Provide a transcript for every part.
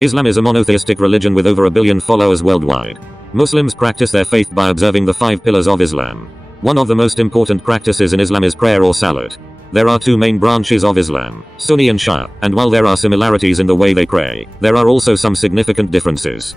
Islam is a monotheistic religion with over a billion followers worldwide. Muslims practice their faith by observing the five pillars of Islam. One of the most important practices in Islam is prayer or salat. There are two main branches of Islam, Sunni and Shia, and while there are similarities in the way they pray, there are also some significant differences.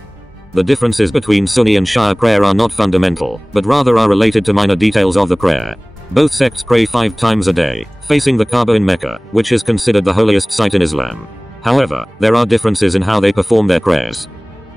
The differences between Sunni and Shia prayer are not fundamental, but rather are related to minor details of the prayer. Both sects pray five times a day, facing the Kaaba in Mecca, which is considered the holiest site in Islam. However, there are differences in how they perform their prayers.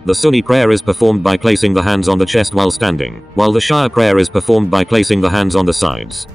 The Sunni prayer is performed by placing the hands on the chest while standing, while the Shia prayer is performed by placing the hands on the sides.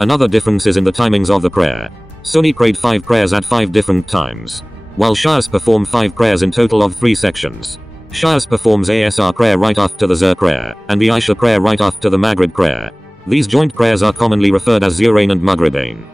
Another difference is in the timings of the prayer. Sunni prayed five prayers at five different times, while Shias perform five prayers in total of three sections. Shias performs Asr prayer right after the Zuhr prayer, and the Isha prayer right after the Maghrib prayer. These joint prayers are commonly referred as Zuhrain and Maghribain.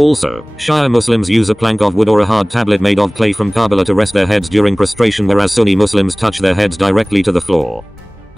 Also, Shia Muslims use a plank of wood or a hard tablet made of clay from Karbala to rest their heads during prostration whereas Sunni Muslims touch their heads directly to the floor.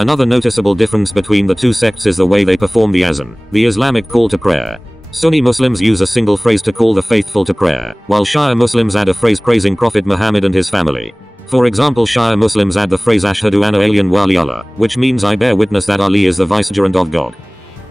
Another noticeable difference between the two sects is the way they perform the azan, the Islamic call to prayer. Sunni Muslims use a single phrase to call the faithful to prayer, while Shia Muslims add a phrase praising Prophet Muhammad and his family. For example Shia Muslims add the phrase Ashhadu anna aliyan wali Allah, which means I bear witness that Ali is the vicegerent of God.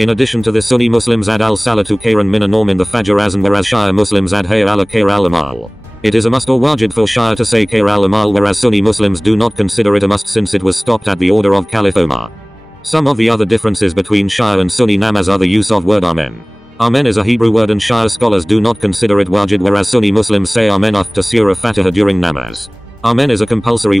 In addition to this Sunni Muslims add al-salatu kairan min norm in the Fajr azan whereas Shia Muslims add hayya ala kair al-amal. It is a must or wajib for Shia to say kair al-amal whereas Sunni Muslims do not consider it a must since it was stopped at the order of Caliph Omar. Some of the other differences between Shia and Sunni namaz are the use of word amen. Amen is a Hebrew word and Shia scholars do not consider it wajib whereas Sunni Muslims say amen after Surah Fatiha during namaz. Amen is a compulsory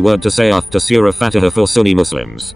word to say after Surah Fatiha for Sunni Muslims.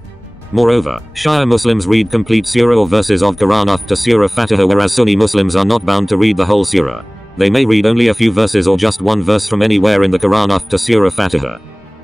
Moreover, Shia Muslims read complete surah or verses of Quran after Surah Fatiha whereas Sunni Muslims are not bound to read the whole surah. They may read only a few verses or just one verse from anywhere in the Quran after Surah Fatiha.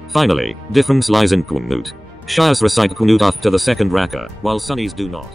Finally, difference lies in Qunut. Shias recite Qunut after the second rakah, while Sunnis do not.